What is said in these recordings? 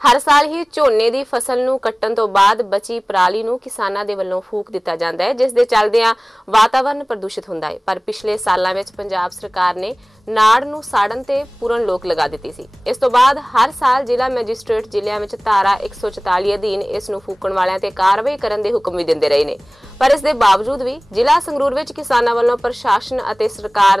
ਹਰ ਸਾਲ ਹੀ ਝੋਨੇ ਦੀ ਫਸਲ ਨੂੰ ਕੱਟਣ ਤੋਂ ਬਾਅਦ ਬਚੀ ਪਰਾਲੀ ਨੂੰ ਕਿਸਾਨਾਂ ਦੇ ਵੱਲੋਂ ਫੂਕ ਦਿੱਤਾ ਜਾਂਦਾ ਹੈ, ਜਿਸ ਦੇ ਚਲਦਿਆਂ ਵਾਤਾਵਰਣ ਪ੍ਰਦੂਸ਼ਿਤ ਹੁੰਦਾ ਹੈ। ਪਰ ਪਿਛਲੇ ਸਾਲਾਂ ਵਿੱਚ ਪੰਜਾਬ ਸਰਕਾਰ ਨੇ ਨਾੜ ਨੂੰ ਸਾੜਨ ਤੇ ਪੂਰਨ ਲੋਕ ਲਗਾ ਦਿੱਤੀ ਸੀ। ਇਸ ਤੋਂ ਬਾਅਦ ਹਰ ਸਾਲ ਜ਼ਿਲ੍ਹਾ ਮੈਜਿਸਟ੍ਰੇਟ ਜ਼ਿਲ੍ਹਿਆਂ ਵਿੱਚ ਧਾਰਾ 144 ਅਧੀਨ ਇਸ ਨੂੰ ਫੂਕਣ ਵਾਲਿਆਂ ਤੇ ਕਾਰਵਾਈ ਕਰਨ ਦੇ ਹੁਕਮ ਵੀ ਦਿੰਦੇ ਰਹੇ ਨੇ। ਪਰ ਇਸ ਦੇ ਬਾਵਜੂਦ ਵੀ ਜ਼ਿਲ੍ਹਾ ਸੰਗਰੂਰ ਵਿੱਚ ਕਿਸਾਨਾਂ ਵੱਲੋਂ ਪ੍ਰਸ਼ਾਸਨ ਅਤੇ ਸਰਕਾਰ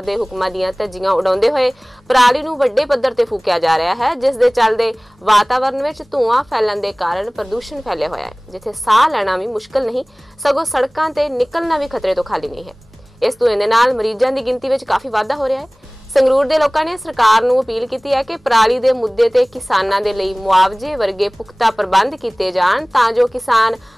ਦੇ ਹੁਕਮਾਂ ਦੀਆਂ ਧੱਜੀਆਂ ਉਡਾਉਂਦੇ ਹੋਏ ਪਰਾਲੀ ਨੂੰ ਵੱਡੇ ਪੱਧਰ ਤੇ ਫੂਕਿਆ ਜਾ ਰਿਹਾ ਹੈ, ਜਿਸ ਦੇ ਚੱਲਦੇ ਵਾਤਾਵਰਣ ਵਿੱਚ ਧੂਆਂ ਫੈਲਣ ਦੇ ਕਾਰਨ ਪ੍ਰਦੂਸ਼ਣ ਫੈਲਿਆ ਹੋਇਆ ਹੈ, ਜਿੱਥੇ ਸਾਹ ਲੈਣਾ ਵੀ ਮੁਸ਼ਕਲ ਨਹੀਂ, ਸਗੋਂ ਸੜਕਾਂ ਤੇ ਨਿਕਲਣਾ ਵੀ ਖਤਰੇ ਤੋਂ ਖਾਲੀ ਨਹੀਂ ਹੈ। ਇਸ ਧੂਏ ਦੇ ਨਾਲ ਮਰੀਜ਼ਾਂ ਦੀ ਗਿਣਤੀ ਵਿੱਚ ਕਾਫੀ ਵਾਧਾ ਹੋ ਰਿਹਾ ਹੈ। ਸੰਗਰੂਰ ਦੇ ਲੋਕਾਂ ਨੇ ਸਰਕਾਰ ਨੂੰ ਅਪੀਲ ਕੀਤੀ ਹੈ ਕਿ ਪਰਾਲੀ ਦੇ ਮੁੱਦੇ ਤੇ ਕਿਸਾਨਾਂ ਦੇ ਲਈ ਮੁਆਵਜ਼ੇ ਵਰਗੇ ਪੁਖਤਾ ਪ੍ਰਬੰਧ ਕੀਤੇ ਜਾਣ ਤਾਂ ਜੋ ਕਿਸਾਨ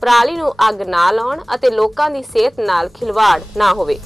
ਪਰਾਲੀ ਨੂੰ ਅੱਗ ਨਾ ਲਾਉਣ ਅਤੇ ਲੋਕਾਂ ਦੀ ਸਿਹਤ ਨਾਲ ਖਿਲਵਾੜ ਨਾ ਹੋਵੇ।